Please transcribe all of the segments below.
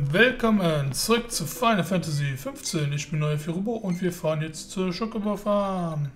Willkommen zurück zu Final Fantasy 15. Ich bin neuer Firubo und wir fahren jetzt zur Schokobo Farm.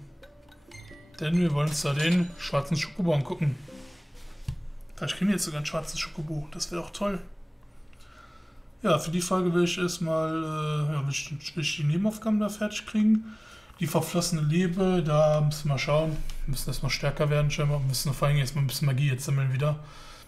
Denn wir wollen uns da den schwarzen Schokobo angucken. Vielleicht kriegen wir jetzt sogar einen schwarzen Schokobo. Das wäre doch toll. Ja, für die Folge will ich erstmal äh, ja, will ich, will ich die Nebenaufgaben da fertig kriegen. Die verflossene Liebe, da müssen wir mal schauen. Wir müssen erstmal stärker werden, scheinbar. Wir müssen vor allem erstmal ein bisschen Magie jetzt sammeln wieder.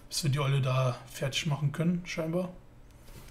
Bis wir die Olle da fertig machen können, scheinbar.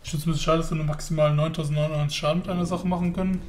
Ich finde es ein bisschen schade, dass wir nur maximal 9099 Schaden mit einer Sache machen können.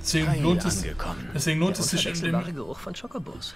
Deswegen Heil lohnt es, angekommen. deswegen lohnt Der es sich in dem... Geruch von Schokobos.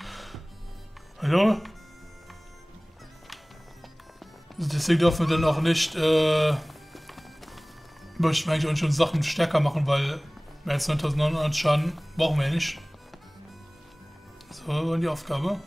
Hallo? Deswegen dürfen wir dann auch nicht, äh, möchten wir eigentlich auch schon Sachen stärker machen, weil mehr als 9900 Schaden brauchen wir ja nicht. So, die Aufgabe.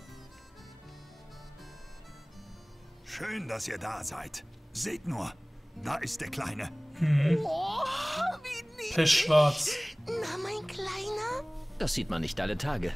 Schön, dass ihr da seid. Seht nur, da ist der Kleine. Oh, wie niedlich. Pechschwarz. Na, mein Kleiner? Das sieht man nicht alle Tage.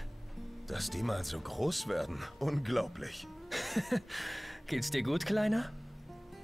Dass die mal so groß werden. Unglaublich. Geht's dir gut, Kleiner?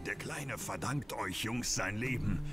Der Kleine verdankt euch Jungs sein Leben.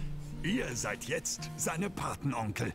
Ihr seid jetzt seine Patenonkel.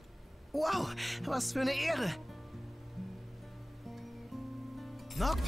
Wow, was für eine Ehre. Noct,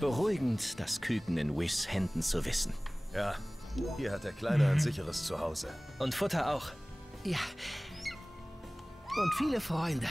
Beruhigend, das Küken in Whis Händen zu wissen. Ja, hier hat der Kleine ein sicheres Zuhause. Und Futter auch. ja. Und viele Freunde.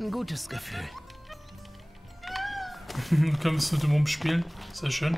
Ein gutes Gefühl. Können wir es mit dem umspielen. Sehr schön.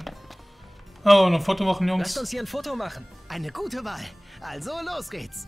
Ah, und ein Foto machen, Lasst Jungs. uns hier ein Foto machen. Eine gute Wahl. Also, los geht's.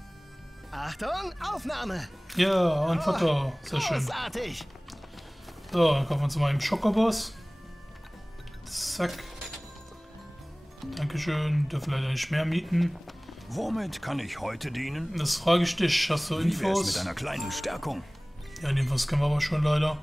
Achtung, Aufnahme. Ja, ein Foto. Sehr schön. Großartig. So, dann kaufen wir uns mal einen Schokobos. Zack. Dankeschön. Dürfen leider nicht mehr mieten. Womit kann ich heute dienen? Das frage ich dich. Hast du Wie Infos? mit einer kleinen Stärkung? Ja, die Infos kennen wir aber schon leider.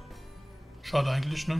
Schade eigentlich, ne?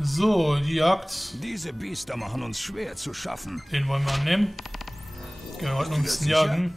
So, die Jagd. Diese Biester machen uns schwer zu schaffen. Den wollen wir annehmen. Gehen wir heute noch ein bisschen jagen.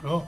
Klar.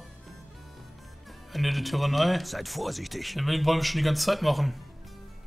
Ende der Tyrannei. Seid vorsichtig. Den wollen wir schon die ganze Zeit machen.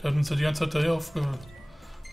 Der hat uns ja die ganze Zeit daher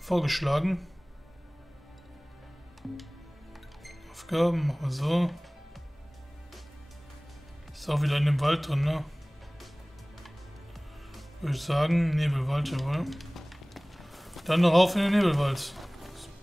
vorgeschlagen. Aufgaben machen wir so. Ist auch wieder in dem Wald drin, ne? Würde ich sagen, Nebelwald, jawohl. Dann rauf in den Nebelwald.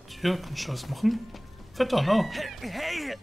Hier, kann ich was machen? Fetter, ne? Hey,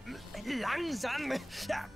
langsam. Ja,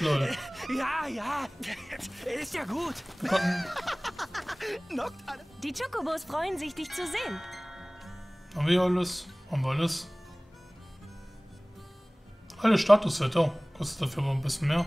Lol. ja, ja. Ist ja gut. Die Chocobos freuen sich, dich zu sehen. haben wir alles? Haben wir alles? Alle Statuswerte. Kostet dafür aber ein bisschen mehr.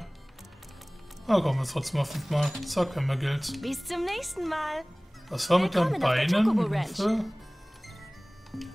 Na, kommen wir trotzdem mal fünfmal. Zack, haben wir Geld. Bis zum nächsten Mal. Was war mit deinen Beinen?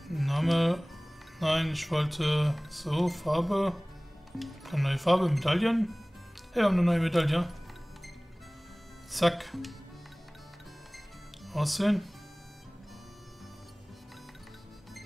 Name. Nein, ich wollte so, Farbe. Eine neue Farbe, Medaillen. Hey, wir haben eine neue Medaille. Zack. Aussehen.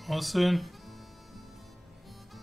Aussehen.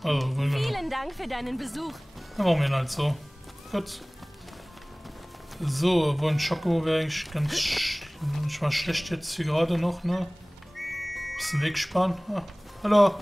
Also, wollen. Vielen Dank für deinen Besuch. Dann machen wir ihn halt so. Gut. So, wo ein Schoko wäre eigentlich ganz sch nicht mal schlecht jetzt hier gerade noch, ne? Bisschen Weg sparen. Ah, hallo.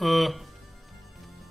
Äh.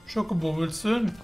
Schokobo, willst du hin?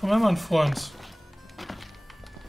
Komm her, mein Freund.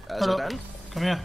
Also Hallo. dann, Komm her.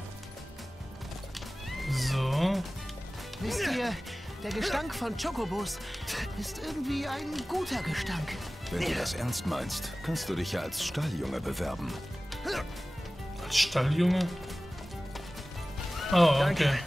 Der Gestank von Chocobos ist irgendwie ein guter Gestank. Wenn du das ernst meinst, kannst du dich ja als Stalljunge bewerben. Als Stalljunge. Oh, okay.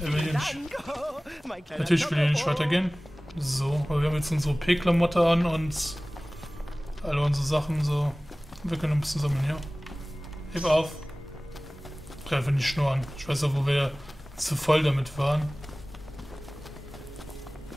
Er will hier nicht. Natürlich will ich nicht weitergehen. So, aber wir haben jetzt unsere P-Klamotte an und alle unsere Sachen so. Wir können ein bisschen sammeln hier. Heb auf. Greife nicht Schnur an. Ich weiß auch, wo wir zu voll damit waren.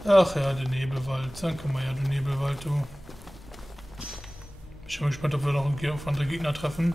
Ach ja, der Nebelwald. Danke mal ja, du Nebelwald, du. Ich bin gespannt, ob wir noch auf andere Gegner treffen.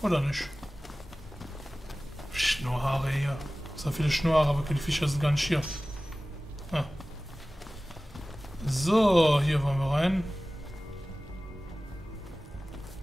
Oder nicht. Schnurrhaare hier. So viele Schnurrhaare, aber die Viecher sind gar nicht hier. Ah. So, hier wollen wir rein.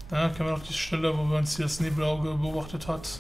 Da kennen wir noch die Stelle, wo wir uns hier das Nebelauge beobachtet hat.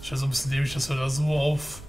Ich ja so ein bisschen dämlich, dass wir da so auf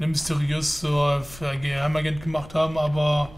eine mysteriöse äh, Geheimagent gemacht haben, aber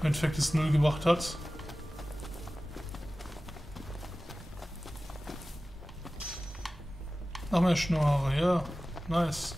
im Endeffekt das Null gebracht hat. Noch mehr Schnurrhaare, ja. Nice.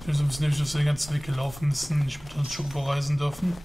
Ich will so ein bisschen nämlich, dass wir den ganzen Weg gelaufen müssen, nicht mit uns Schokobo reisen dürfen.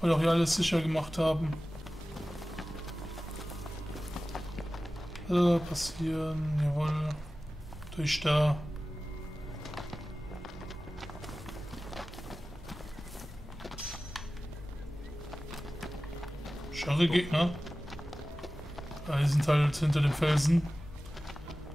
Weil auch hier alles sicher gemacht haben. Äh, passieren, jawohl. Durch da. Schare Gegner. Die sind halt hinter dem Felsen.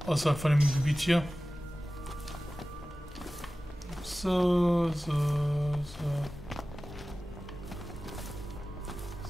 Außerhalb von dem Gebiet hier. So, so,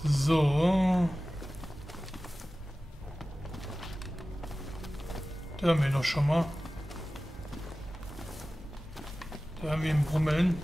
so. So. Da haben wir noch schon mal. Da haben wir einen Brummeln.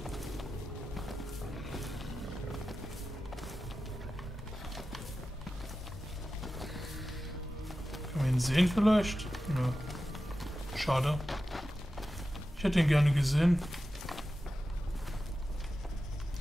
Ihn sehen vielleicht? Nö. Schade. Ich hätte ihn gerne gesehen.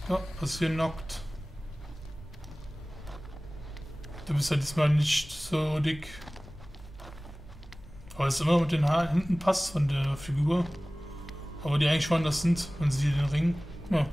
Ja, was hier knockt. Du bist ja diesmal nicht so dick. Aber es immer mit den Haaren hinten passt von der Figur. Aber die eigentlich schon das sind, wenn sie den Ring. Ja.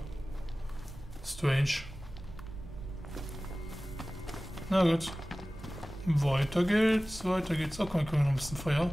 Strange. Na gut. Weiter geht's, weiter geht's. Oh, komm, können wir noch ein bisschen Feuer.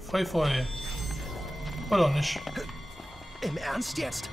Feuer, Feuer. Oder auch nicht. Im Ernst jetzt?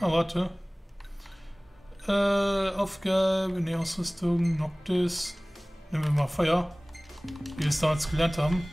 Ah, warte. Äh, Aufgabe, ne, Ausrüstung, Noctis. Nehmen wir mal Feuer. Wie wir es damals gelernt haben.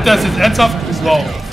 Hat er das jetzt ernsthaft? Wow.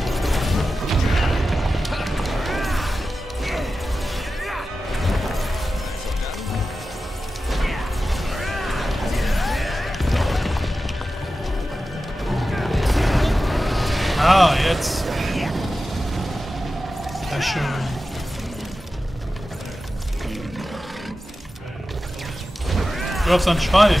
Einen Schweif.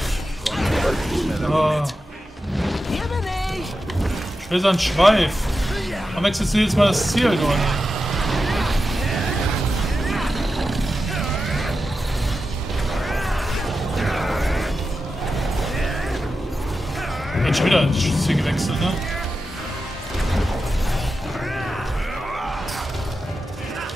Oh, ich! will seinen Schweif. Am existiert jetzt mal das Ziel, Leute.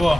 Aua.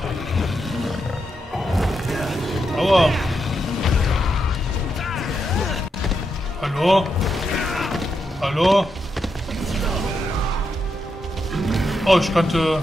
Aua. Hallo? Hallo? Oh, ich kannte...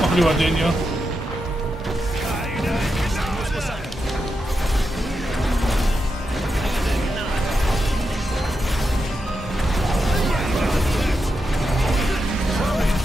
Mach lieber den hier.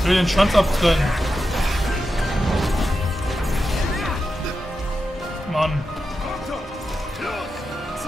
Ich will den Schwanz abtrennen. Mann.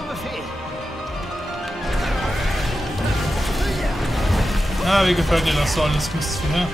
Befehl! Ja, wie gefällt dir das so alles, Mist, ne?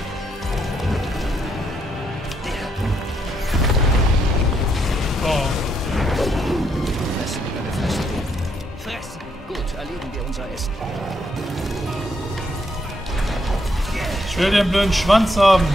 Will den blöden Schwanz haben.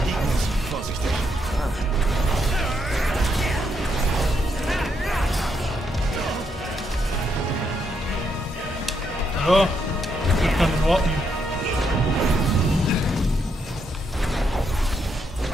Vorsichtig. Hallo? Mit meinen Worten.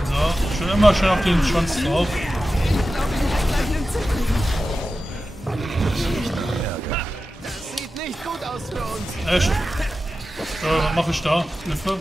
So, schon immer schön auf den Schwanz drauf. Das sieht nicht gut aus für uns. Echt? Äh, was mache ich da? Hilfe?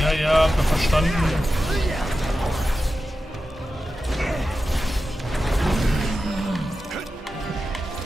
Ja, ja, hab verstanden.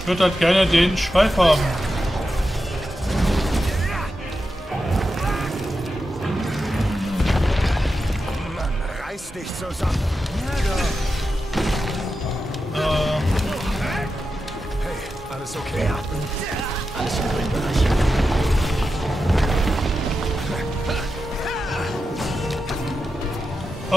Ich würde halt gerne den Schweif haben.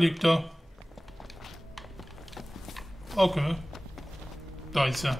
Liegt er. Okay. Da ist er.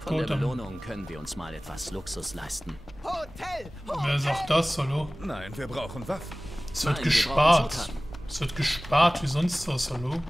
Von der Gut, dann- Belohnung können wir uns mal etwas Luxus leisten. Hotel! Wer sagt das? Hallo? Nein, wir brauchen Waffen. Es wird Nein, wir gespart. Zutaten. Es wird gespart wie sonst was, hallo?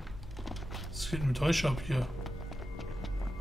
Was geht mit euch ab hier?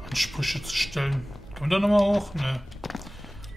Ansprüche zu stellen. Kommt da nochmal hoch? Ne.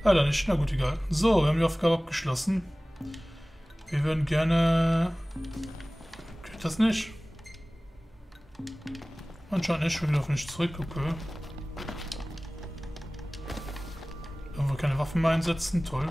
Leider nicht. Na gut, egal. So, wir haben die Aufgabe abgeschlossen. Wir würden gerne... Das nicht? Anscheinend nicht. Wir dürfen nicht zurück. Okay. Wir keine Waffen mehr einsetzen? Toll.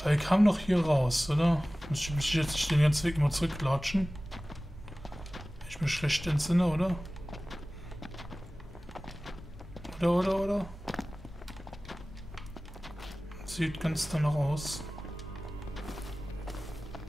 Aber ich kam noch hier raus, oder? Muss ich mich jetzt nicht den ganzen Weg immer zurücklatschen? Ich mich schlecht entsinne, oder? Oder, oder, oder? Sieht ganz danach aus.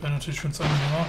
Wäre natürlich für uns angenehmer.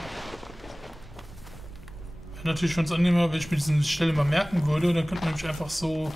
Wäre natürlich für uns angenehmer, wenn ich mir diese Stelle mal merken würde. Dann könnte man nämlich einfach so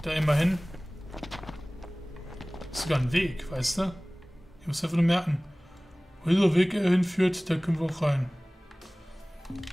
da immer hin. Ist sogar ein Weg, weißt du? Ich muss einfach nur merken. Wo dieser Weg er hinführt, da können wir auch rein.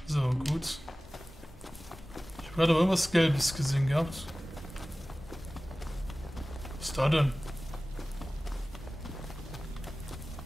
So, gut. Ich habe gerade aber irgendwas Gelbes gesehen gehabt. Was ist da denn?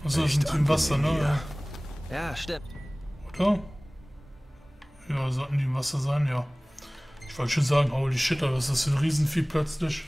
Achso, das Echt sind im Wasser, ne? Ja, stimmt. Oder? Ja, sollten die im Wasser sein, ja. Ich wollte schon sagen, holy shit, aber ist das für ein Riesenvieh plötzlich?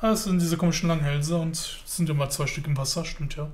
Ah, das sind diese komischen Langhälse und es sind ja mal zwei Stück im Wasser, stimmt ja.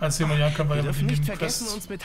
Eins, den man jagen kann, war ja mit dem vergessen, Quest. uns mit.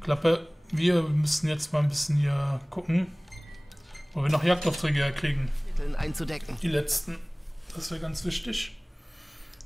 Klappe, wir müssen jetzt mal ein bisschen hier gucken, wo wir noch Jagdaufträge herkriegen. Einzudecken. Die letzten. Das wäre ganz wichtig.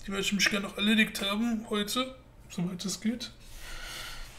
Die möchte ich mich gerne noch erledigt haben heute, soweit es geht.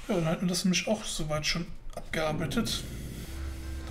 Ja, dann hätten wir das nämlich auch soweit schon abgearbeitet.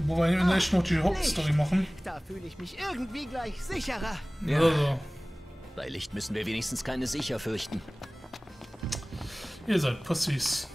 Wo wir hier gleich noch die Hauptstory machen. Da fühle ich mich irgendwie gleich sicherer. Ja. Also, Bei Licht müssen wir wenigstens keine Sicher fürchten. ihr seid Pussys.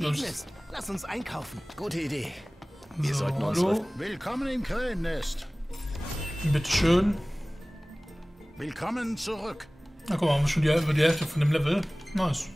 Mist, lass uns einkaufen. Gute Idee. Wir So, sollten uns hallo, Willkommen im Krähennest. bitteschön. Willkommen zurück. Na guck mal, haben wir schon die, über die Hälfte von dem Level. Nice.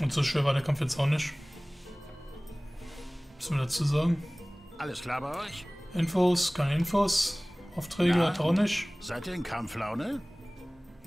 Und so schwer war der Kampf jetzt auch nicht. Müssen wir dazu sagen. Alles klar bei euch? Infos, keine Infos. Aufträge hat auch nicht. Seid ihr in Kampflaune?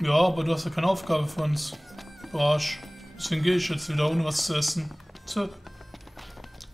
Ja, aber du hast ja keine Aufgabe für uns. Du Arsch. Deswegen gehe ich jetzt wieder ohne was zu essen. Tja.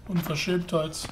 Unverschämtheit.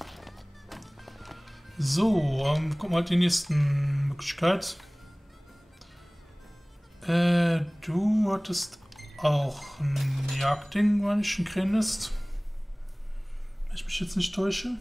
So, ähm, gucken wir halt die nächsten Möglichkeit. Äh, du hattest auch ein Jagdding, meine ich, ein Krähennest. Wenn ich mich jetzt nicht täusche.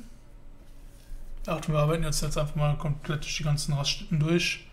Ach, wir arbeiten jetzt, jetzt einfach mal komplett durch die ganzen Raststätten durch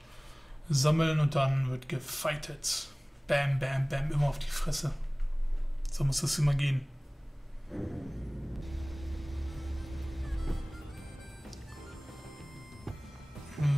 sammeln und dann wird gefightet. Bam, bam, bam, immer auf die Fresse. So muss das immer gehen.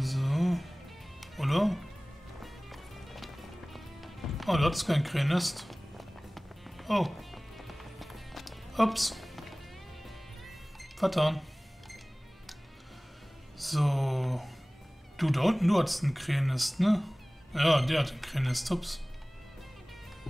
So. Oder? Oh, du hattest kein Krähennest. Oh. Ups. Vertan. So. Du da unten, du hattest ein Krähennest, ne? Ja, der hat ein Krähennest, ups.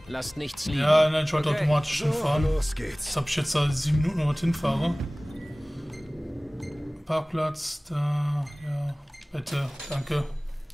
Lasst nichts liegen. Ja, nein, ich wollte automatisch So, hinfahren. los geht's. Jetzt habe ich jetzt da sieben Minuten noch hinfahre. Parkplatz, da, ja, bitte, danke.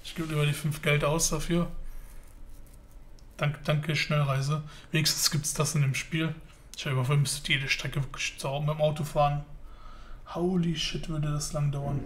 Ich gebe lieber die 5 Geld aus dafür. Danke, danke, Schnellreise. Wenigstens gibt es das in dem Spiel. Ich habe vorhin müsste jede Strecke wirklich mit dem Auto fahren. Holy shit, würde das lang dauern.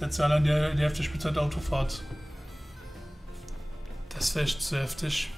Jetzt allein die, die Hälfte Spielzeit Autofahrt. Das wäre echt zu heftig.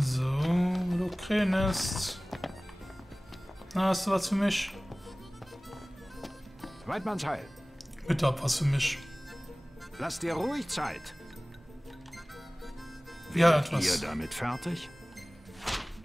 So, du Krähennest. Na, hast du was für mich? Weidmannsheil, Bitte hab was für mich. lass dir ruhig Zeit. Ja, Ihr etwas. damit fertig?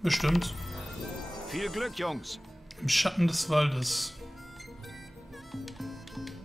Bestimmt. Viel Glück, Jungs. Im Schatten des Waldes.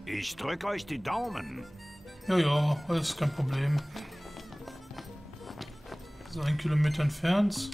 Ich drück euch die Daumen. Ja, ja, alles kein Problem. So ein Kilometer entfernt.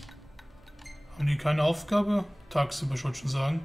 Haben die keine Aufgabe? Tagsüber, ich wollte schon sagen.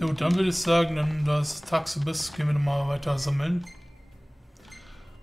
Ja gut, dann würde ich sagen, dann da es tagsüber ist, gehen wir nochmal weiter sammeln.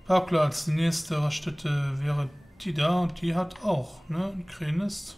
Parkplatz, die nächste Raststätte wäre die da und die hat auch, ne? Ein Krähennest.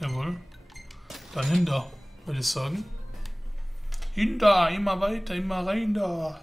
Jawohl. Dann hin da, würde ich sagen. Hin da, immer weiter, immer rein da.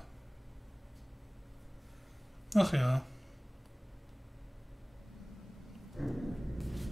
Ach ja.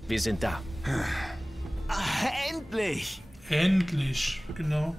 Wir sind da. Endlich! Endlich, genau.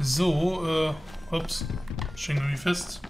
So, äh, ups, stehen irgendwie fest.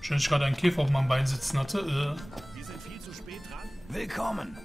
Schön, dass ich gerade einen Käfer auf meinem Bein sitzen hatte. Äh, Wir sind viel zu spät dran. Willkommen.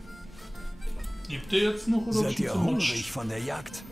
Lebt der jetzt noch oder Seid ihr hungrig von der Jagd?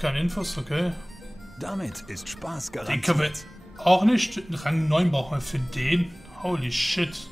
Keine Infos, okay. Damit ist Spaß Den können wir garantiert. auch nicht. Rang 9 brauchen wir für den. Holy shit.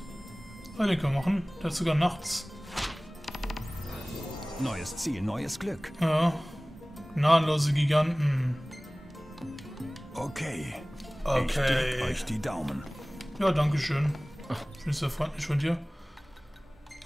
Den können wir machen. Der ist sogar nachts. Neues Ziel, neues Glück. Ja. Gnadenlose Giganten. Okay. Ich Okay. drück euch die Daumen. Ja, danke schön. Ich sehr freundlich von dir.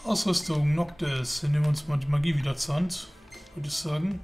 Ausrüstung, Noctis. Nehmen wir uns mal die Magie wieder zur Hand, würde ich sagen.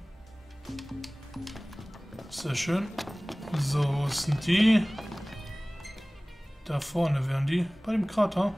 Sehr schön. So, wo sind die? Da vorne wären die. Bei dem Krater.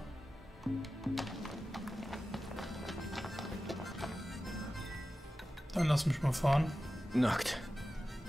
Dann lass mich mal fahren. Noct.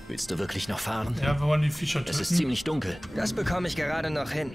Willst du wirklich noch fahren? Ja, wir wollen die Viecher Es ist töten. ziemlich dunkel. Das bekomme ich gerade noch hin.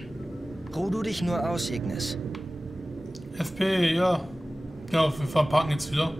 Ruh du dich nur aus, Ignis. FP, ja. Ja, wir fahren parken jetzt wieder.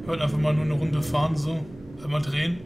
Wir wollten einfach mal nur eine Runde fahren, so. Einmal drehen.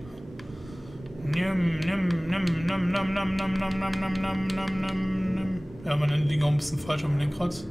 Nimm, nimm, nimm, nimm, nimm, nimm, nimm, nimm, nimm, nimm, nimm, nimm, nimm, nimm. Ja, meine liegen auch ein bisschen falsch am Lenkrad.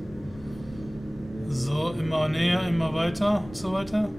So, immer näher, immer weiter und so weiter.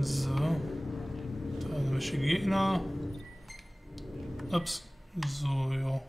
So. Da sind welche Gegner. Ups. So, ja.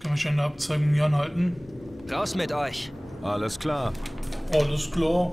Kann mich an der Abzeigung hier anhalten. Raus mit euch. Alles klar. Alles klar.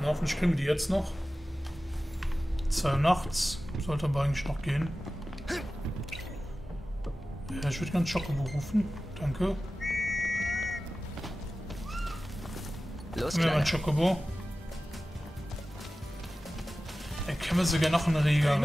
Na, hoffentlich kriegen wir die jetzt noch. Zwei Uhr nachts. Sollte aber eigentlich noch gehen. Ja, ich würde gerne Chocobo rufen. Danke. Los, Gib mir mal ein Kleiner. Chocobo. Dann können wir sogar noch eine Reger.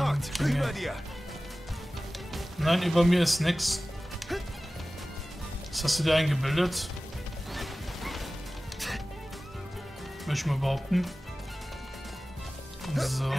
Nein, über mir ist nix. Was hast du dir eingebildet? Will ich mal behaupten. So,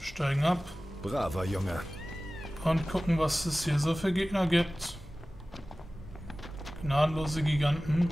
steigen ab Braver Junge. und gucken, was es hier so für Gegner gibt. Gnadenlose Giganten.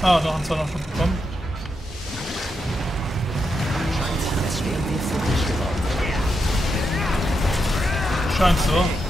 Ah, doch, uns noch bekommen. Scheint so.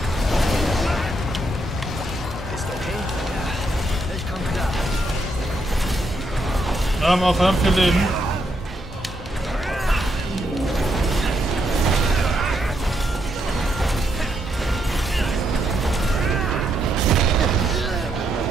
Haben wir verdammt viel Leben.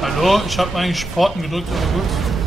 Hallo, ich habe eigentlich Sporten gedrückt, aber gut.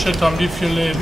Shit, haben die viel Leben.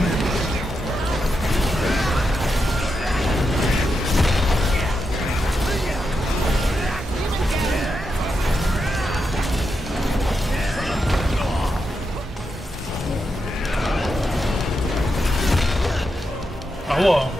Aua.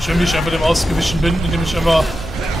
Schön, wie ich einfach dem ausgewichen bin, indem ich einfach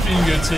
Ihnen jetzt.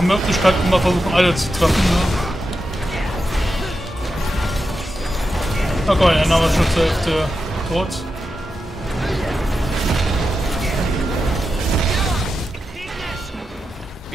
Haben Möglichkeit, immer versuchen, alle zu treffen. Ne? Na komm, dann haben wir schon zur Hälfte tot.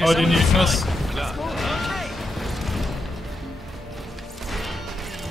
Aber den Ignis.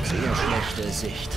Sehr schlechte Sicht.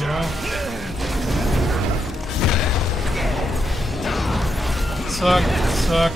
So. Zack, zack.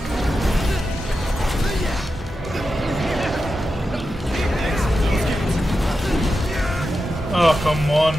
Ah, come on.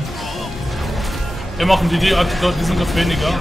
Wir machen die, die, die sind doch weniger.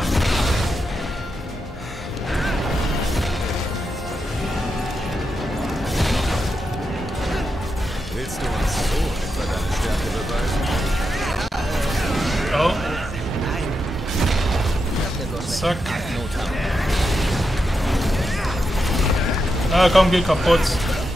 Komm, geh kaputt.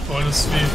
Volles Weh.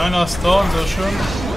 Einer ist sehr schön.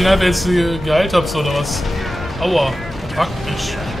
Ich ihn einfach jetzt geheilt hab, so oder was? Aua, er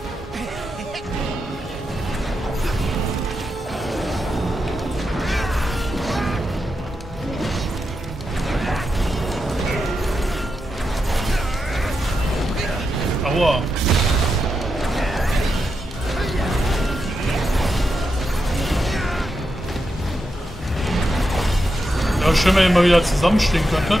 schön, wenn ihr mal wieder zusammenstehen könntet.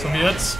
So wie jetzt.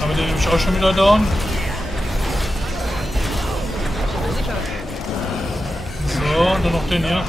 Aber den nehme ich auch schon wieder down. So, dann noch den hier.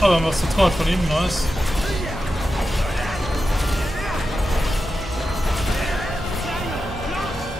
Aber wir haben was getraut von ihm, nice.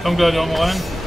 Komm gleich auch mal rein.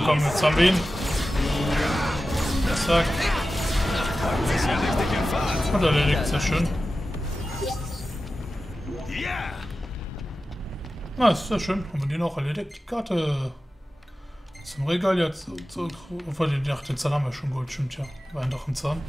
Na komm, jetzt haben wir ihn. Zack. Hat erledigt, sehr schön. Na, ist sehr schön. Haben wir den auch erledigt. Die Karte. Zum Regal jetzt zurück. Obwohl, den, ach, den Zahn haben wir schon geholt, stimmt ja. War ein doch ein Zahn.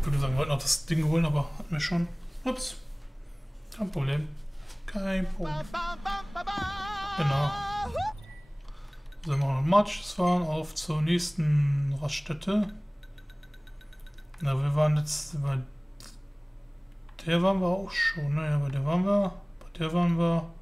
Ich würde sagen, wir wollten noch das Ding holen, aber hatten wir schon. Ups. Kein Problem. Kein Problem. Genau. So, machen wir noch Marches fahren auf zur nächsten Raststätte. Na, wir waren jetzt bei der waren wir auch schon, naja, bei der waren wir, bei der waren wir,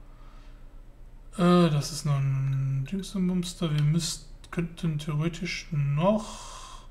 äh, das ist noch ein Dingsbumster, wir müssten, könnten theoretisch noch,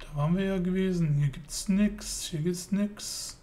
da waren wir ja gewesen, hier gibt's nix, hier gibt's nix.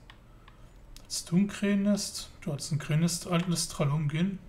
Hast du ein Krähennest? Du hast ein Krähennest, Altlistralum gehen.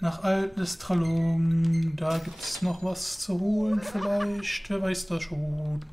Nach Altlistralum, da gibt es noch was zu holen vielleicht, wer weiß das schon.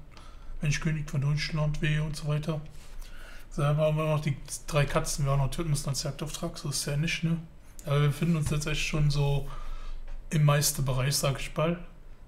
Wenn ich König von Deutschland wäre und so weiter. Dann haben wir noch die drei Katzen, wir auch noch töten müssen als Jagdauftrag, so ist es ja nicht, ne? Aber wir befinden uns jetzt echt schon so im Meisterbereich, sag ich mal.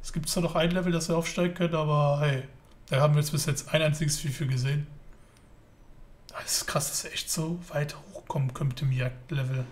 Es gibt zwar noch ein Level, das wir aufsteigen können, aber hey, da haben wir jetzt bis jetzt ein einziges Vieh für gesehen. Das ist krass, dass wir echt so weit hochkommen können mit dem Jagdlevel.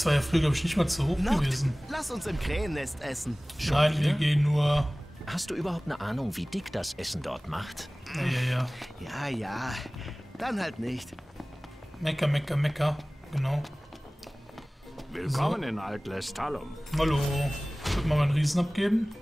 Das war ja früher, glaube ich, nicht mal zu hoch Noct, gewesen. lass uns im Krähennest essen. Nein, wir gehen nur. Hast du überhaupt eine Ahnung, wie dick das Essen dort macht? Ja, ja, ja. Ja, ja. Dann halt nicht. Mecker, mecker, mecker. Genau. Willkommen in Alt-Lestalum. Hallo. Ich würde mal meinen Riesen abgeben.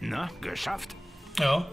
Na, geschafft. Ja.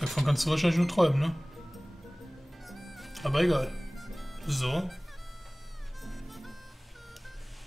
Davon kannst du wahrscheinlich nur träumen, ne? Aber egal. So.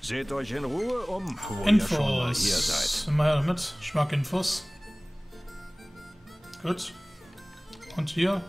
Seht euch in Ruhe um, wo ihr schon mal hier seid. Infos. Mal damit. Ich mag Infos. Gut. Und hier.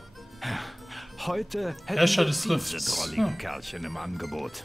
Heute hätten wir diese drolligen Ja. Kerlchen im Angebot.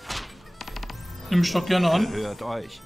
Nimm ich doch gerne an. Hört euch.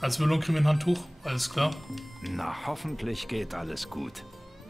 Als Belohnung kriegen wir ein Handtuch. Alles klar. Na, hoffentlich geht alles gut.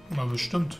Mal bestimmt.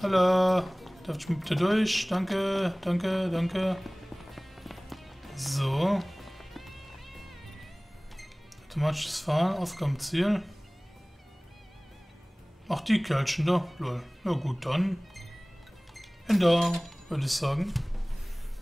Hallo. Darf ich mit dir durch? Danke, danke, danke. So. Automatisches Fahren, Aufgabenziel. Ach, die Kerlchen da. Lol. Ja gut, dann. Da, würde ich sagen.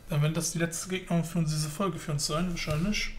Dann werden das die letzte Gegner für uns diese Folge für uns sein, wahrscheinlich.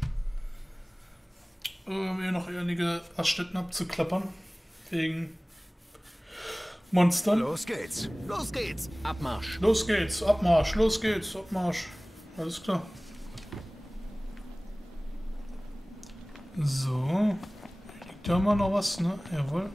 Um hier noch einige Raststätten abzuklappern. Wegen Monstern. Los geht's. Los geht's. Abmarsch. Los geht's, Abmarsch, los geht's, Abmarsch. Alles klar. So. Liegt da immer noch was, ne? Jawohl.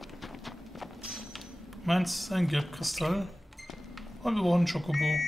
Meins ist ein Gelbkristall. Und wir brauchen einen Chocobo.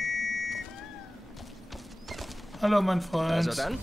Hallo, mein Freund. Also dann,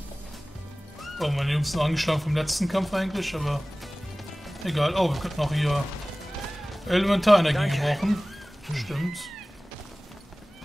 Oh, meine Jungs sind angeschlagen vom letzten Kampf eigentlich, aber egal. Oh, wir könnten auch hier Elementarenergie gebrauchen. Stimmt.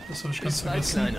Das habe ich ganz Bis vergessen.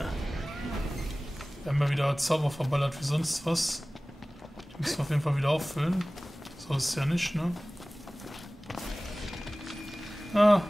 Wir haben ja wieder Zauber verballert wie sonst was. Müssen wir auf jeden Fall wieder auffüllen. So ist es ja nicht, ne? Ah,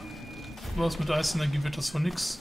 was mit Eisenergie wird das wohl nix.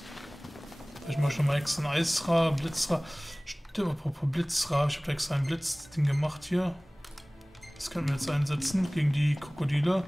Vielleicht mache ich nochmal extra ein Eisra, Blitzra. Stimmt, apropos Blitzra, ich habe extra ein Blitzding gemacht hier. Das können wir jetzt einsetzen gegen die Krokodile.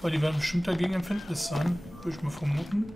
Weil die werden bestimmt dagegen empfindlich sein, würde ich mal vermuten.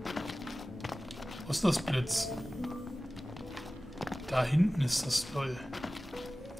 Was ist das Blitz? Da hinten ist das lol.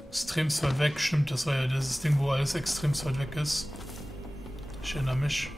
Extremst weit weg, stimmt, das war ja dieses Ding, wo alles extremst weit weg ist. Ich erinnere mich.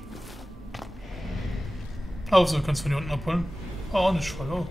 Oh, so kannst du von hier unten abholen. Auch nicht voll, oh.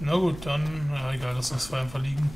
Na gut, dann, ja egal, lass uns Feuer einfach liegen.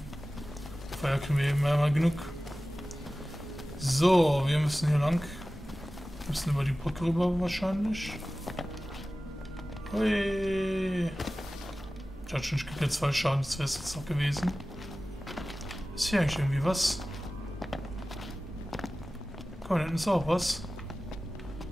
Feuer kriegen wir eben mal genug. So, wir müssen hier lang. Wir müssen über die Brücke rüber wahrscheinlich. Hui. Judge, ich krieg jetzt zwei Schaden, das wäre es jetzt noch gewesen. Ist hier eigentlich irgendwie was? Mal, da hinten ist auch was.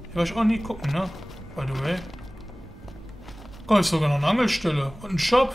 Hier war ich auch nie gucken, ne? By the way. Guck, ist sogar noch eine Angelstelle. Und ein Shop.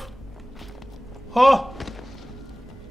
Ha!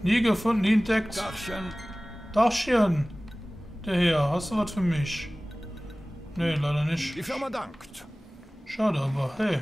Nie gefunden, nie entdeckt. Dachchen. Dachchen. Der Herr, hast du was für mich? Nee, leider nicht. Die Firma dankt. Schade, aber hey.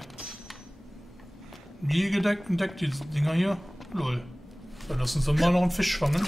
Nie gedeckt, entdeckt die Dinger hier. Lol. Dann lass uns doch mal noch einen Fisch fangen.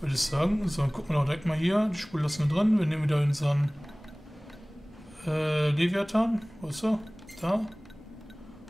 Würde ich sagen. So, dann gucken wir doch direkt mal hier. Die Spule lassen wir drin. Wir nehmen wieder unseren äh, Leviathan. Wo ist er? Da.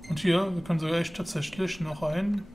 Und hier, wir können sogar echt tatsächlich noch einen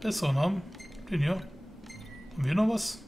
besseren haben. Den hier. Haben wir noch was?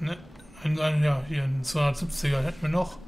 Ne. Ein, ein, ja, hier einen 270er hätten wir noch.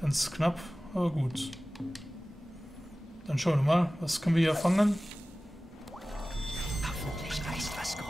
Ganz knapp, aber gut. Dann schauen wir mal, was können wir hier fangen?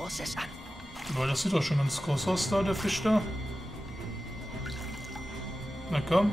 Großes an. Weil das sieht doch schon ganz groß aus da, der Fisch da. Na komm.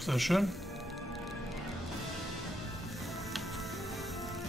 Sehr schön.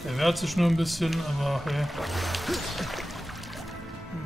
Der wehrt sich nur ein bisschen, aber hey.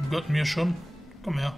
Gott mir schon. Komm her.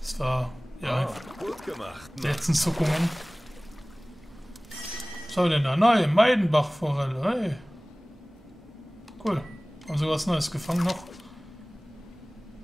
Das war ja Gut gemacht. die letzten Zuckungen. Was haben wir denn da? Nein, Meidenbachforelle. Hey. Cool. Haben sogar was Neues gefangen noch.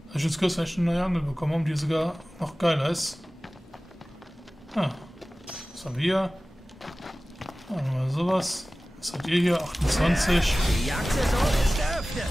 Habe ich jetzt kürzlich eine neue Angel bekommen, um die sogar noch geiler ist. Ah. Was haben wir hier? Ah, nochmal sowas. Was habt ihr hier? 28. die Jagdsaison ist eröffnet.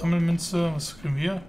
Sammelmünze. Was kriegen wir?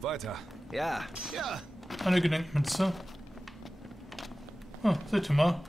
Weiter. Ja, Ja, Eine Gedenkmünze. Ah, seht ihr mal.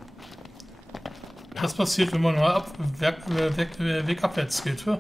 Das passiert, wenn man mal ab, Werk, Weg, Weg abwärts geht. Ja?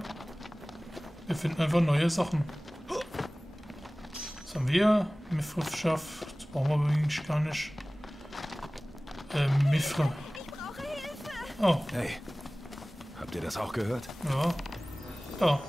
Wir finden einfach neue Sachen. Was haben wir? Mifrifschaft. Das brauchen wir aber eigentlich gar nicht. Äh, Mifre. Oh, Hey, habt ihr das auch gehört? ja. Ja.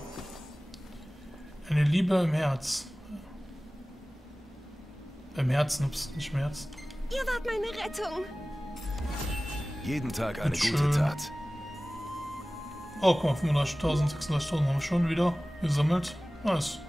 Eine Liebe im Herz. Im Herzen, ups, nicht im Herzen. Ihr wart meine Rettung. Jeden Tag eine Schön. gute Tat. Oh, guck mal, 35.000, 36.000 haben wir schon wieder gesammelt. Nice.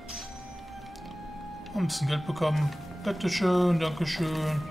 Haben ein bisschen Geld bekommen. Bitteschön, Dankeschön.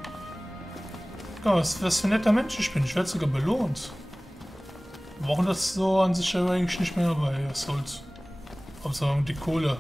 Ja, was, was für ein netter Mensch ich bin. Ich werde sogar belohnt. Wir brauchen das so an sich aber eigentlich nicht mehr, weil was soll's. Hauptsache die Kohle.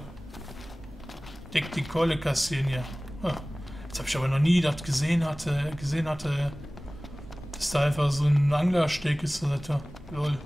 Dick die Kohle kassieren hier. Ah, jetzt habe ich aber noch nie das gesehen hatte, gesehen hatte, dass da einfach so ein Anglersteg ist, Alter. Lol.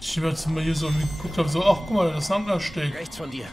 Ich habe jetzt mal hier so geguckt habe, so, ach guck mal, das ist ein Anglersteg. Rechts von dir.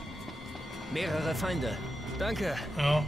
Mehrere Feinde. Danke. Ja.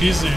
Easy.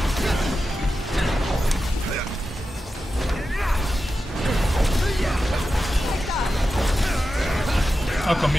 Ah, komm.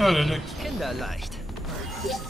Erledigt. Kinderleicht.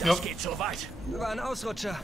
Ja, Geht so weit. War ein Ausrutscher.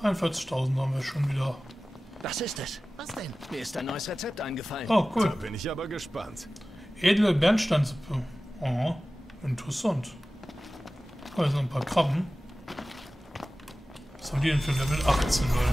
41.000 haben wir schon wieder. Was ist es? Was denn? Mir ist ein neues Rezept eingefallen. Oh, Da cool. bin ich aber gespannt. Edle Bernsteinsuppe. Aha, interessant. Oh, hier sind ein paar Krabben. Was haben die denn für ein Level 18, Leute?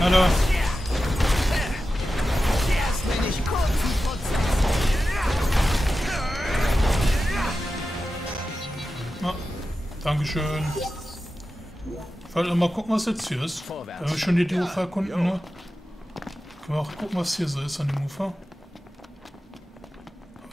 Alter. Na, Dankeschön. Ich wollte mal gucken, was jetzt hier ist. Vorwärts. Wenn wir schon die Ufer erkunden, ne? Können wir auch gucken, was hier so ist an dem Ufer. Aber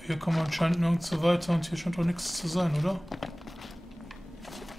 hier kommen wir anscheinend nirgendwo weiter und hier scheint doch nichts zu sein, oder?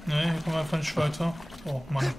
Ne, hier kommen wir einfach nicht weiter. Oh Mann.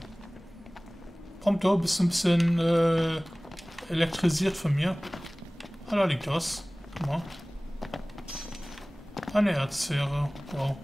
Prompto, bist du ein bisschen äh, elektrisiert von mir. Ah, da liegt was. Guck mal. Eine Erzsphäre. Wow.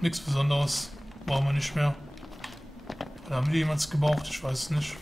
Nichts Besonderes. Brauchen wir nicht mehr. Oder haben die jemals gebraucht? Ich weiß nicht.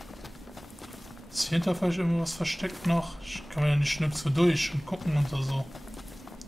Ist hier hinter vielleicht irgendwas versteckt noch? Ich kann man ja nicht nirgendwo durch und gucken und so.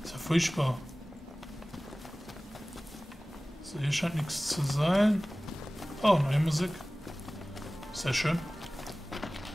Ist ja furchtbar. So, hier scheint nichts zu sein. Oh, neue Musik. Sehr schön.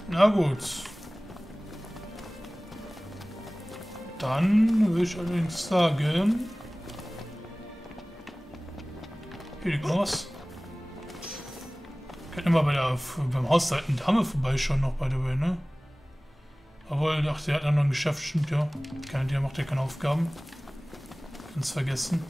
Na gut. Dann würde ich allerdings sagen... Hier liegt noch was. Könnten wir bei der, beim Haus der alten Dame vorbeischauen noch, by the way, ne? Obwohl, ich dachte, der hat ja noch ein Geschäft, stimmt ja. Keine, der macht ja keine Aufgaben. Ganz vergessen.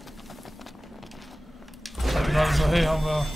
Da gerade so, hey, haben wir...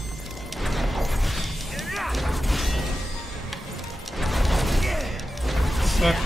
Zack.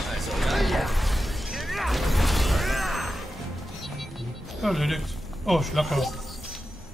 Erledigt. Oh, ich lacker.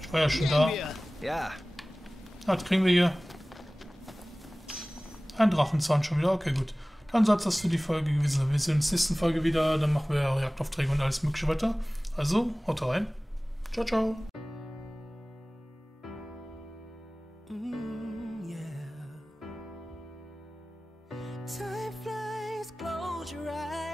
Ich war ja schon da. Ja, Was kriegen wir hier? Ein Drachenzahn schon wieder. Okay, gut. Dann soll es das für die Folge gewesen sein. Wir sehen uns nächsten Folge wieder. Dann machen wir Jagdaufträge und alles mögliche weiter. Also, haut rein. Ciao, ciao.